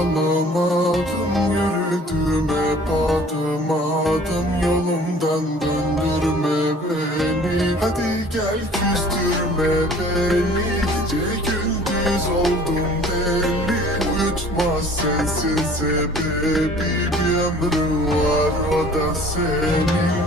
Anlamadım yürüdüm hep adım adım Yolumdan döndürme beni. Hadi gel küstürme beni. Gece gündüz oldum deli. Uyutmaz sensin sebebi Bir ömrü var o da senin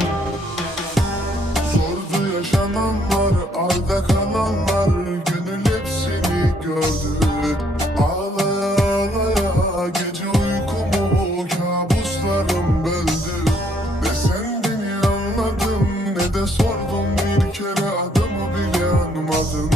Gençlere adamı bile anmadım.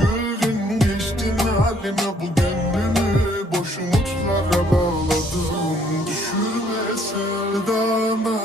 Güldün geçtin halime bu gönlümü? Boş umutlara bağladım. Düşürme sevdana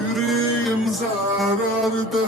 Yüreğim zararda.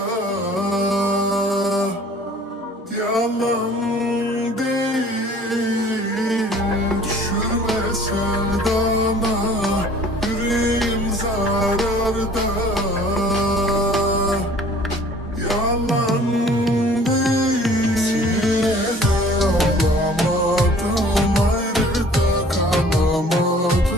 Yalan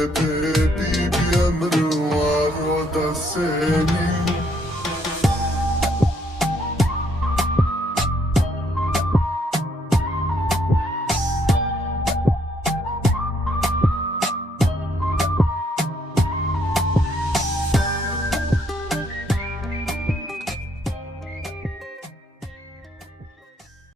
sebebi bir emri var o da senin.